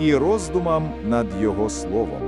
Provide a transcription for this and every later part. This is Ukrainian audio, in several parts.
і роздумам над Його словом.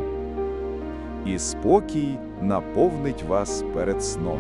І спокій наповнить вас перед сном.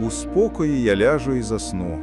У спокої я ляжу і засну,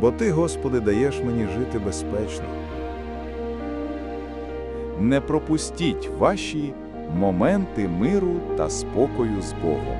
бо Ти, Господи, даєш мені жити безпечно. Не пропустіть ваші моменти миру та спокою з Богом.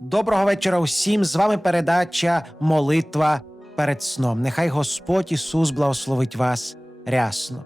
Доброго вечора усім. З вами передача Молитва перед сном. Нехай Господь Ісус благословить вас рясно.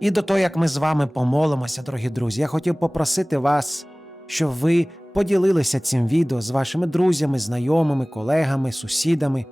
І до того, як ми з вами помолимося, дорогі друзі, я хотів попросити вас, щоб ви поділилися цим відео з вашими друзями, знайомими, колегами, сусідами.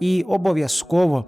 І обов'язково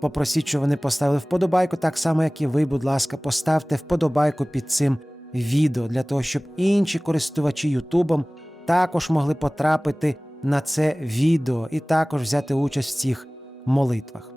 попросіть, щоб вони поставили вподобайку, так само, як і ви, будь ласка, поставте вподобайку під цим відео для того, щоб інші користувачі Ютубом також могли потрапити на це відео і також взяти участь в цих молитвах.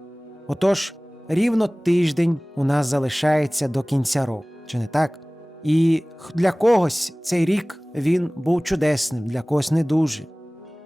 Отож, рівно тиждень у нас залишається до кінця року, чи не так? І для когось цей рік він був чудесним, для когось не дуже.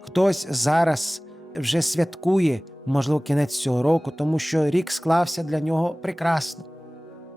Хтось зараз вже святкує, можливо, кінець цього року, тому що рік склався для нього прекрасно.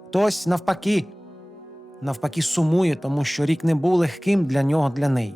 Хтось навпаки, навпаки, сумує, тому що рік не був легким для нього, для неї.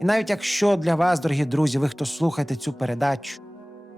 І навіть якщо для вас, дорогі друзі, ви хто слухаєте цю передачу,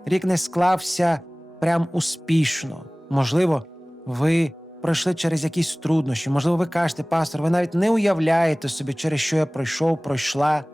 рік не склався прям успішно. Можливо, ви пройшли через якісь труднощі, можливо, ви кажете, пастор, ви навіть не уявляєте собі, через що я пройшов, пройшла,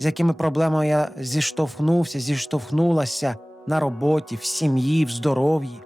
з якими проблемами я зіштовхнувся, зіштовхнулася на роботі, в сім'ї, в здоров'ї.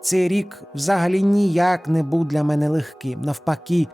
Цей рік взагалі ніяк не був для мене легким. Навпаки,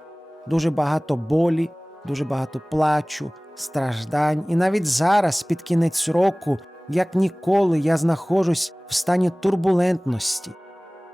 дуже багато болі, дуже багато плачу, страждань. І навіть зараз, під кінець року, як ніколи, я знаходжусь в стані турбулентності.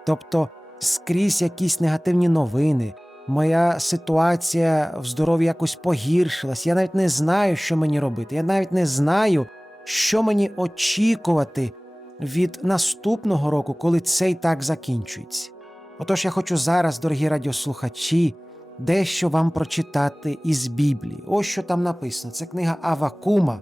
Тобто скрізь якісь негативні новини. Моя ситуація в здоров'ї якось погіршилась. Я навіть не знаю, що мені робити. Я навіть не знаю, що мені очікувати від наступного року, коли цей так закінчується. Отож, я хочу зараз, дорогі радіослухачі, дещо вам прочитати із Біблії. Ось що там написано. Це книга Авакума,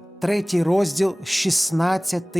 третій розділ, 16,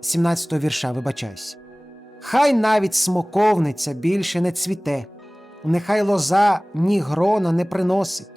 17 вірша, вибачаюсь. Хай навіть смоковниця більше не цвіте, нехай лоза ні грона не приносить,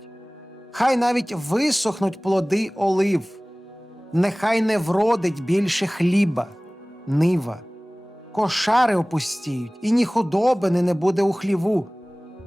хай навіть висохнуть плоди олив, нехай не вродить більше хліба, нива, кошари опустіють, і ні худобини не буде у хліву.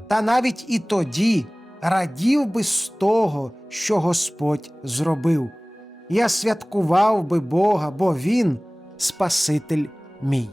Та навіть і тоді радів би з того, що Господь зробив. Я святкував би Бога, бо Він Спаситель мій.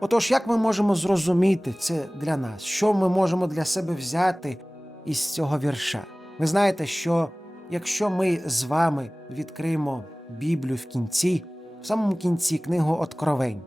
Отож, як ми можемо зрозуміти це для нас? Що ми можемо для себе взяти із цього вірша? Ви знаєте, що якщо ми з вами відкриємо Біблію в кінці, в самому кінці книгу Откровень,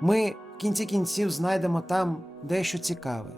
ми в кінці кінців знайдемо там дещо цікаве.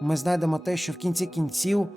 Ми знайдемо те, що в кінці кінців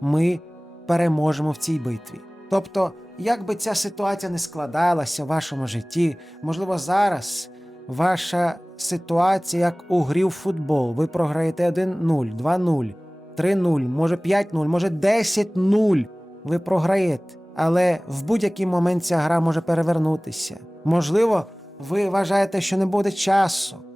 ми переможемо в цій битві. Тобто, як би ця ситуація не складалася в вашому житті, можливо, зараз ваша ситуація як у грі в футбол. Ви програєте 1-0, 2-0, 3-0, може 5-0, може 10-0. Ви програєте. Але в будь-який момент ця гра може перевернутися. Можливо, ви вважаєте, що не буде часу,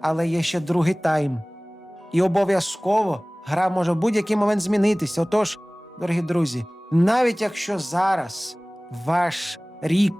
але є ще другий тайм. І обов'язково гра може в будь-який момент змінитися. Отож, дорогі друзі, навіть якщо зараз ваш рік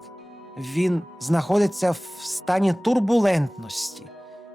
він знаходиться в стані турбулентності,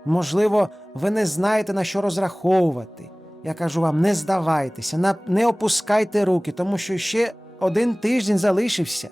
можливо, ви не знаєте на що розраховувати. Я кажу вам, не здавайтеся, не опускайте руки, тому що ще один тиждень залишився.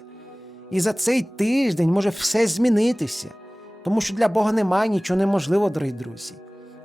І за цей тиждень може все змінитися, тому що для Бога немає нічого неможливого, дорогі друзі.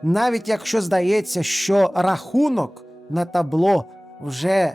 Навіть якщо здається, що рахунок на табло вже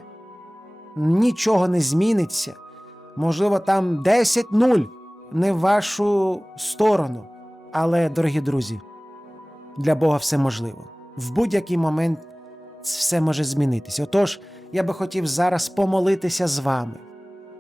нічого не зміниться, можливо, там 10-0 не в вашу сторону, Але, дорогі друзі, для Бога все можливо. В будь-який момент все може змінитися. Отож, я би хотів зараз помолитися з вами,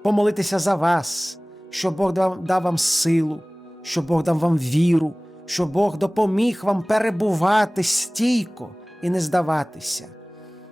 помолитися за вас, щоб Бог дав, вам силу, щоб Бог дав вам віру, щоб Бог допоміг вам перебувати стійко і не здаватися.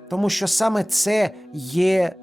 Тому що саме це є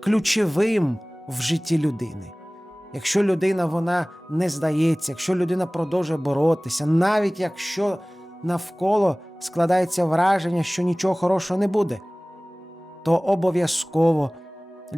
ключовим в житті людини. Якщо людина вона не здається, якщо людина продовжує боротися, навіть якщо навколо складається враження, що нічого хорошого не буде, то обов'язково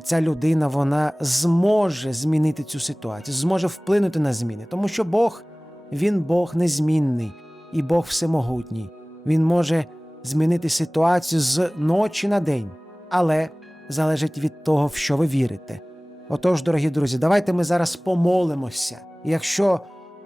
ця людина вона зможе змінити цю ситуацію, зможе вплинути на зміни, тому що Бог, він Бог незмінний і Бог всемогутній. Він може змінити ситуацію з ночі на день, але залежить від того, в що ви вірите. Отож, дорогі друзі, давайте ми зараз помолимося. Якщо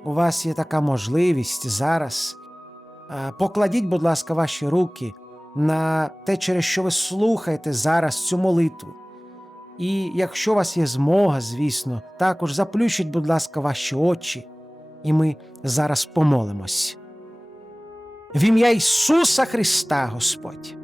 у вас є така можливість зараз, е, покладіть, будь ласка, ваші руки на те, через що ви слухаєте зараз цю молитву. І якщо у вас є змога, звісно, також заплющіть, будь ласка, ваші очі, і ми зараз помолимось. В ім'я Ісуса Христа, Господь.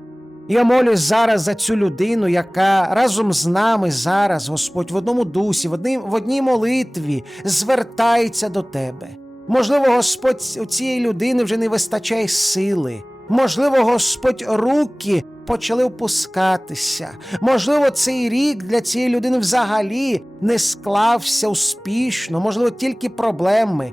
Я молюсь зараз за цю людину, яка разом з нами зараз, Господь, в одному дусі, в одній, в одній молитві звертається до Тебе. Можливо, Господь, у цієї людини вже не вистачає сили. Можливо, Господь, руки почали опускатися. Можливо, цей рік для цієї людини взагалі не склався успішно. Можливо, тільки проблеми,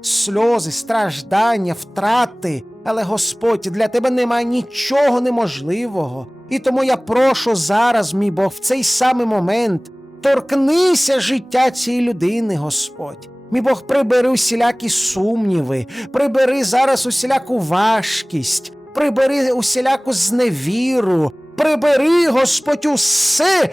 сльози, страждання, втрати. Але Господь, для тебе немає нічого неможливого. І тому я прошу зараз, мій Бог, в цей самий момент торкнися життя цієї людини, Господь. Мій Бог, прибери усілякі сумніви, прибери зараз усіляку важкість, прибери усіляку зневіру, прибери, Господь, усе,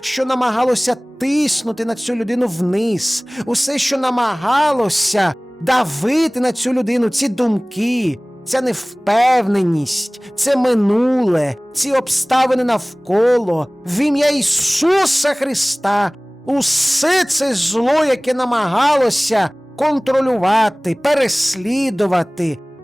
що намагалося тиснути на цю людину вниз, усе, що намагалося давити на цю людину, ці думки, ця невпевненість, це минуле, ці обставини навколо, в ім'я Ісуса Христа, усе це зло, яке намагалося контролювати, переслідувати,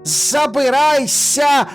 забирайся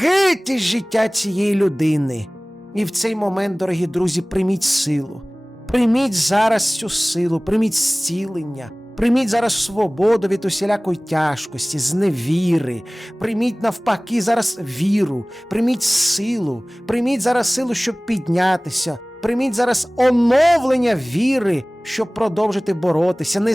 геть із життя цієї людини. І в цей момент, дорогі друзі, прийміть силу. Прийміть зараз цю силу, прийміть зцілення, прийміть зараз свободу від усілякої тяжкості, зневіри, прийміть навпаки зараз віру, прийміть силу, прийміть зараз силу, щоб піднятися, прийміть зараз оновлення віри, щоб продовжити боротися, не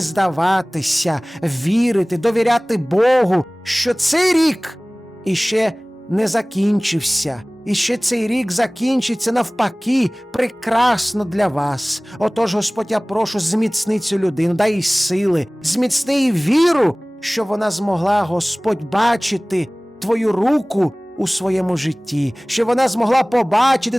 здаватися, вірити, довіряти Богу, що цей рік іще не закінчився. І ще цей рік закінчиться навпаки прекрасно для вас. Отож, Господь, я прошу, зміцни цю людину, дай їй сили, зміцни їй віру, щоб вона змогла, Господь, бачити Твою руку у своєму житті, щоб вона змогла побачити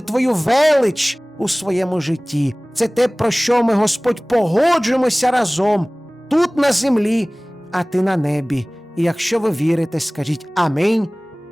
Твою велич у своєму житті. Це те, про що ми, Господь, погоджуємося разом тут на землі, а ти на небі. І якщо ви вірите, скажіть Амінь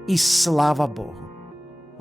і слава Богу.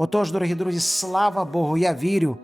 Отож, дорогі друзі, слава Богу, я вірю,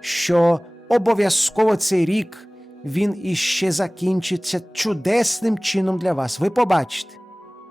що обов'язково цей рік він іще закінчиться чудесним чином для вас. Ви побачите,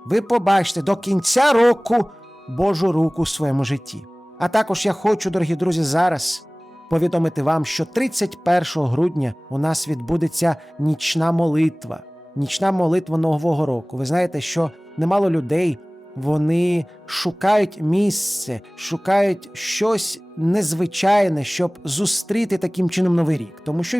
ви побачите до кінця року Божу руку в своєму житті. А також я хочу, дорогі друзі, зараз повідомити вам, що 31 грудня у нас відбудеться нічна молитва, нічна молитва Нового року. Ви знаєте, що немало людей вони шукають місце, шукають щось незвичайне, щоб зустріти таким чином новий рік, тому що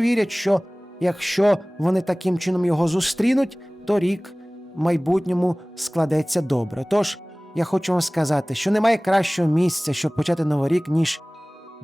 вірять, що якщо вони таким чином його зустрінуть, то рік в майбутньому складеться добре. Тож я хочу вам сказати, що немає кращого місця, щоб почати новий рік, ніж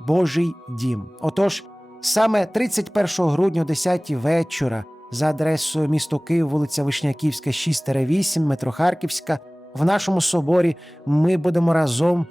Божий дім. Отож, саме 31 грудня о 10 вечора за адресою місто Київ, вулиця Вишняківська, 6-8, метро Харківська, в нашому соборі ми будемо разом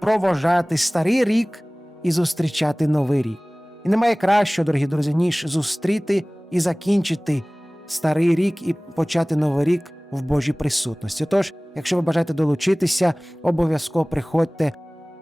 провожати старий рік і зустрічати новий рік. І немає кращого, дорогі друзі, ніж зустріти і закінчити старий рік і почати новий рік в Божій присутності. Тож, якщо ви бажаєте долучитися, обов'язково приходьте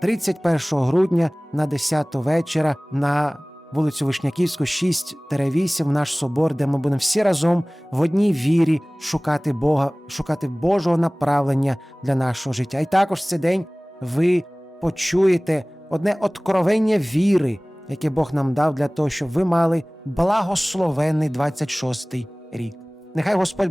31 грудня на 10 вечора на вулицю Вишняківську, 6-8, в наш собор, де ми будемо всі разом в одній вірі шукати Бога, шукати Божого направлення для нашого життя. І також в цей день ви почуєте одне откровення віри, яке Бог нам дав для того, щоб ви мали благословенний 26-й рік. Нехай Господь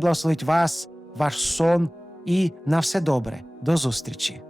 благословить вас, ваш сон і на все добре. До зустрічі!